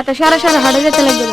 এত সারা সারা হাটে যেতে লাগবে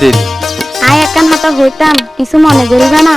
দেরি। আয় একখান হাতা হইতাম কিছু মনে করিবে না।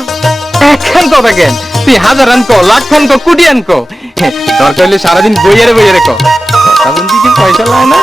একখান কথা কেন? তুই হাজার আনকো লাখ খান কো কোটি আনকো। দরকার হলে সারাদিন বইয়ারে বইয়ারে কো কথা বলতে কি পয়সা লাগে না?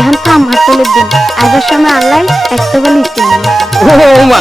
এখন থাম হাটলের দিন আজের সময় আল্লাহ একটা বলে ও মা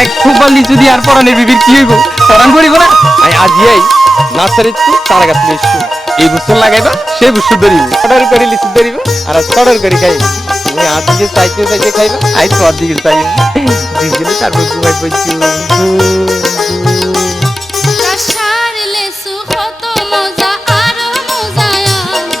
এক খুবা লিচু দিয়ে আর পরানের বিবির কি হইব? পরান করিব না? আই আজি আই নার্সারি তু তারা গাছ এই বছর লাগাইবা সেই বছর ধরিব। অর্ডার করে লিচু ধরিব আর অর্ডার করে খাইব। তুমি আর দিকে চাইতে চাইতে খাইবা আই তোর দিকে চাইব দিলে তারপর ঘুমাই পড়ছি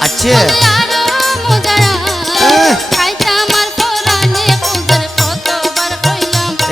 আচ্ছা।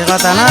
কথা না?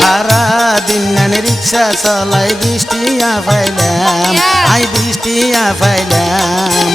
সারা দিন নানে রিক্সা চলাই বৃষ্টিয়া পাইলাম আই বৃষ্টিয়া পাইলাম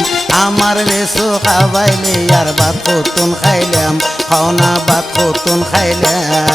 আমার রেসো খাবাইলে আর ভাত কতুন খাইলাম খাওনা ভাত কতুন খাইলাম।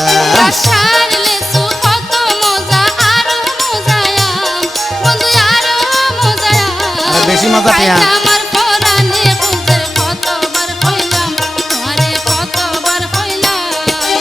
লেসু আরও আরও আর বেশি মজা পেয়া।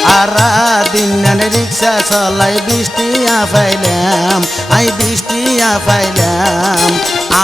সারা দিন রিক্সা চলাই বৃষ্টিয়া পাইলাম আই বৃষ্টিয়া পাইলাম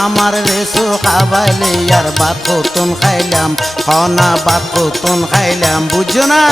আমার রেসো খাবাইলে আর কতুন খাইলাম হনা কতুন খাইলাম বুঝো না?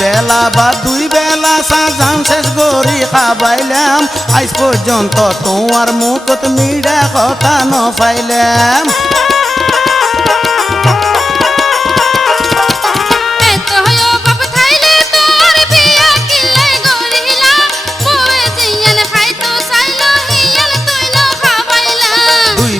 বেলা বা দুই বেলা সাজান শেষ গরি খাবাইলাম। আজ পর্যন্ত তোমার মুখত মিডা কথা ন পাইলাম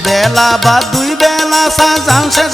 বেলা বা দুই বেলা সাজান শেষ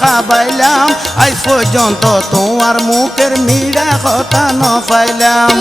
খাবাইলাম আজ পর্যন্ত তোমার মুখের মিডা কথা ন পাইলাম।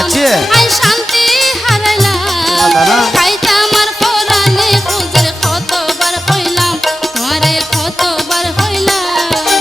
আছে? শান্তি হারাইলাম।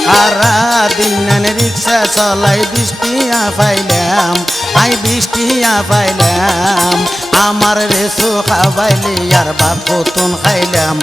সারা দিন নানে রিক্সা চলাই বৃষ্টিয়া পাইলাম আই বৃষ্টিয়া পাইলাম। আমার রেসু খাবাইলে আর বাপ কতুন খাইলাম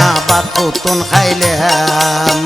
না বাপ কতুন খাইলাম।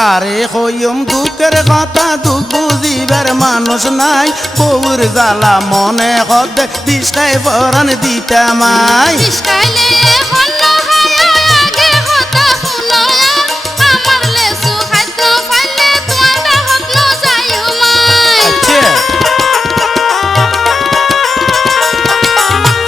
হারে হইম দুঃখের কথা দুঃখ বুঝিবার মানুষ নাই। বউর জ্বালা মনে হদ দিশাই বরণ যাইও মাই।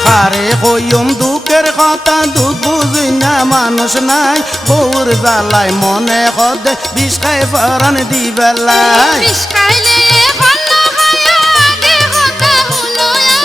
হারে হইম দুঃখের কথা দুঃখ বুঝি না মানুষ নাই। বউর জ্বালায় মনে হদ বিষাই বরণ দিবেলাই ইস্কাইলে হন্ন হায়া আগে হতা শুনয়া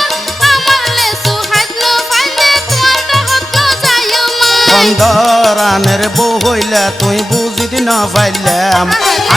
আমার লেসু খাদ্য ফাইলে তোমারটা হত ন যাইও মাই। চন্দরানের বউ হইলে তুই বুঝিতে না পাইলাম।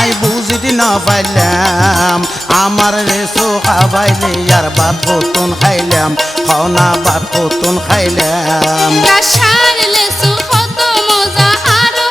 আই বুঝিতে না পাইলাম। আমার রেসো খাবাইলে আর ভাত কতুন খাইলাম। খাওনা ভাত কতুন খাইলাম। আরও আরও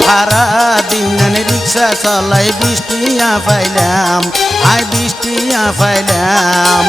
সারা দিন রিক্সা চলাই বৃষ্টিয়া পাইলাম আই বৃষ্টিয়া পাইলাম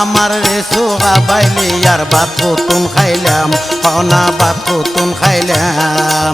আমার রেসো খাবাইলে আর ভাত কতুন খাইলাম ভাত কতুন খাইলাম।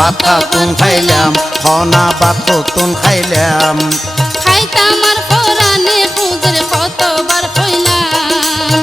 ভাত তুন খাইলাম খনা ভাত তুন খাইলাম। খাইতাম আর ফোরানে খুঁজের কতবার কইলাম।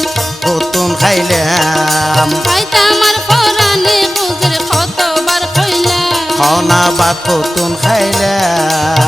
তুন খাইলাম। খাইতাম আর ফোরানে খুঁজের কতবার কইলাম। খনা ভাত তুন খাইলাম।